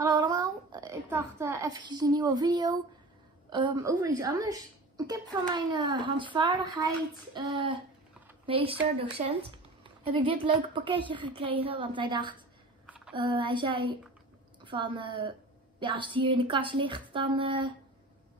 Hallo allemaal, Eh, ik dacht eh eventjes een nieuwe video ehm, over iets anders. Ik heb van mijn eh, handvaardigheid meester, docent, heb ik dit leuke pakketje gekregen. Want hij dacht, hij zei van, ja als het hier in de kast ligt, dan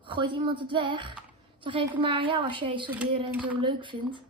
gooit iemand het weg. Dus dan geef ik het maar aan jou als jij studeren en zo leuk vindt.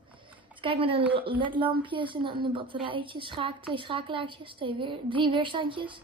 Dus kijk met de ledlampjes en dan de batterijtjes, schaak, twee schakelaartjes, twee weer, drie weerstandjes.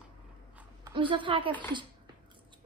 Dus dat ga ik eventjes,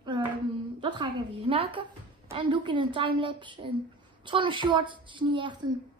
ehm, dat ga ik eventjes maken. En doe ik in een timelapse. En het is gewoon een short. Het is niet echt een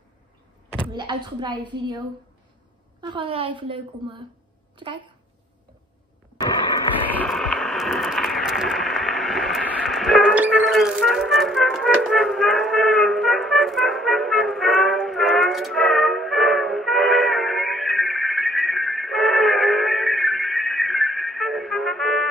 hele uitgebreide video. Maar gewoon even leuk om eh, te kijken.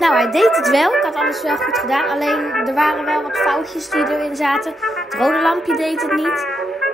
Nou, hij deed het wel. Ik had alles wel goed gedaan. Alleen er waren wel wat foutjes die erin zaten. Het rode lampje deed het niet.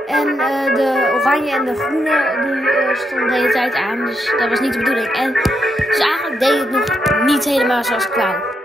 En eh, de oranje en de groene die eh, stonden de hele tijd aan. Dus dat was niet de bedoeling. En dus eigenlijk deed het nog niet helemaal zoals ik wou.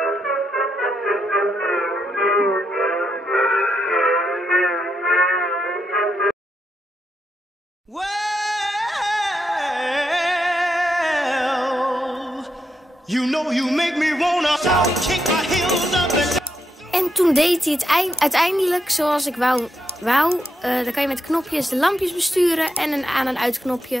En toen deed hij het eind- uiteindelijk zoals ik wou. wou. Eh, dan kan je met knopjes de lampjes besturen en een aan- en uitknopje.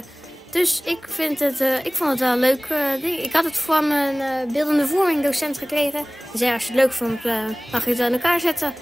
Dus ik, vind het, eh, ik vond het wel een leuk eh, ding. Ik had het van eh, beeldende vorming docent gekregen. Die zei als je het leuk vond, mag je het aan elkaar zetten.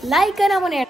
Like en abonneer.